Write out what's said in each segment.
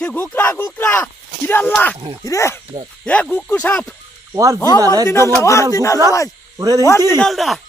পাইছে গুকরা গুকরা। ইরে আল্লাহ ইরে এ গুক্কু সাপ। অরিজিনাল একদম অরিজিনাল ভাই। ওরে দেখি।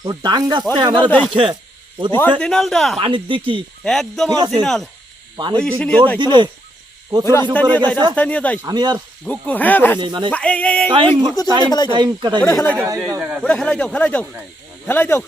ও Original আমার। দেখে। ওদিকে অরিজিনালটা। পানির দিকি। একদম আছে? অরিজিনাল। নিয়ে দৌড় দিলে ওই উপরে গেছে। রাস্তা নিয়ে যাই। আমি আর গুক্কু কি হ্যাঁ মানে এই এই এই time- ফেলাই কাটাই ওরে। ফেলাই দাও। ওরে ফেলাই দাও ফেলাই দাও। ফেলাই দাও।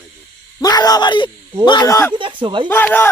মারো বাড়ি মারো। কি দেখছ ভাই? মারো।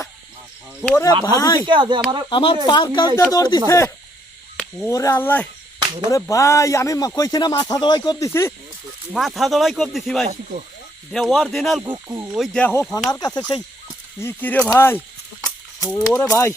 ওরে ভাই। আমার পার দৌড় দিছে। ওরে আল্লাহ ওরে ভাই আমি কইছি না মাথা দড়াই কর দিছি। মাথা দড়াই কর দিছি ভাই। দে অরিজিনাল গুক্কু ওই দেহ ফানার কাছে সেই ই কি রে ভাই? ওরে ভাই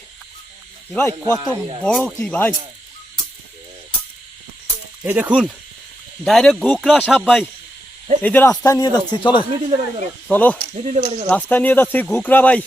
ভাই কত বড় কি ভাই? এই দেখুন ডাইরেক্ট গুকরা সাপ ভাই। এই যে রাস্তায় নিয়ে যাচ্ছি চলো। চলো। রাস্তায় নিয়ে যাচ্ছি ঘুকরা ভাই।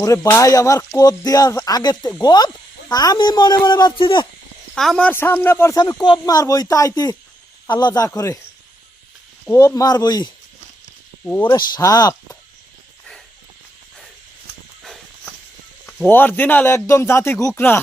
ওরে ভাই, আমার কোপ দেওয়ার আগে গোপ আমি মনে মনে ভাবছি যে আমার সামনে পড়ছে, আমি কোপ মারবই তাইতি আল্লাহ যা করে। কোপ মারবই। ওরে সাপ। অরিজিনাল একদম জাতি ঘুকরা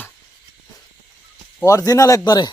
অরিজিনাল একবারে।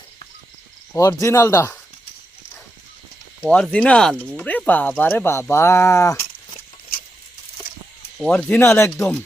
অরিজিনালটা। অরিজিনাল। ওরে বাবা রে বাবা। অরিজিনাল একদম।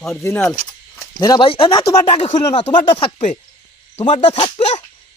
অরিজিনাল না ভাই না তোমারটা আগে খুললো না তোমারটা থাকবে। তোমারটা থাকবে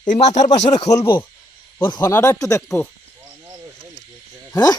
এই মাথার পাশে খুলবো। ওর ফনাটা একটু দেখব। হ্যাঁ?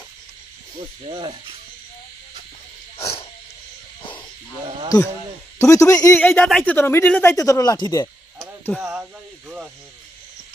তুমি তুমি এই- দা দায়িত্ব ধরো মিডিলে দায়িত্ব ধরো লাঠি দে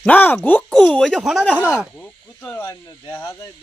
না গুক্কু ওই যে ফনা দেখো না।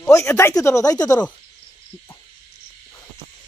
ওই দায়িত্ব ধরো দায়িত্ব ধরো।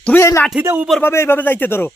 তুমি এই লাঠি দিয়ে উপর ভাবে এইভাবে যাইতে ধরো।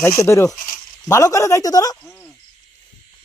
দায়িত্ব ধরো। ভালো করে দায়িত্ব ধরো।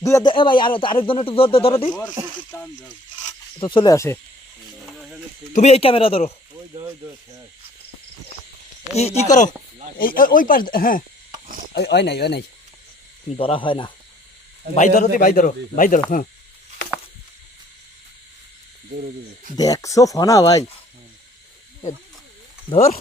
দুই এ ভাই, আর আরেকজন একটু জোর ধরো দি। তো চলে আসে। তুমি এই ক্যামেরা ধরো। ই- করো? এই ওই পাশ হ্যাঁ। ওই নাই ওই নাই। ধরা হয় না। ভাই ধরো দি, ভাই ধরো। ভাই ধরো হ্যাঁ। দেখছ ফনা ভাই। ধর।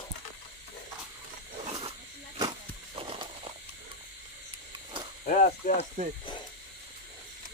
আস্তে আস্তে।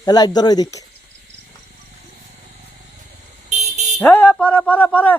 এ লাইট ধরো এদিক হে পারে পারে পারে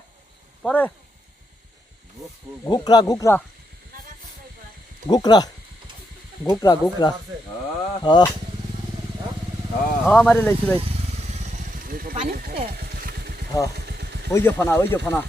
পারে। ঘুকরা ঘুকরা। ঘুকরা ঘুকরা ঘুকরা। হ্যাঁ। হ্যাঁ। মারি লাইছি ভাই। হ্যাঁ ওই যে ফনা ওই যে ফনা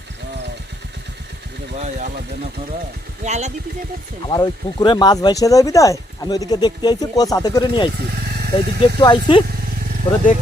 আমার ওই পুকুরে মাছ ভাইসে যাই বিদায় আমি ওইদিকে দেখতে আইছি কোচ হাতে করে নিয়ে আইছি এই দিক দিয়ে একটু আইছি ওরা দেখ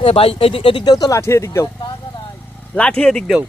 এ ভাই এদিক এদিক দেও তো লাঠি এদিক দেও লাঠি এদিক দেও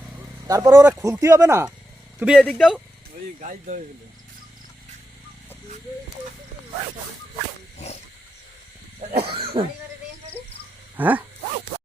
তারপরে ওরা খুলতে হবে না তুমি এদিক দাও ওই গাই ধরে গেল হ্যাঁ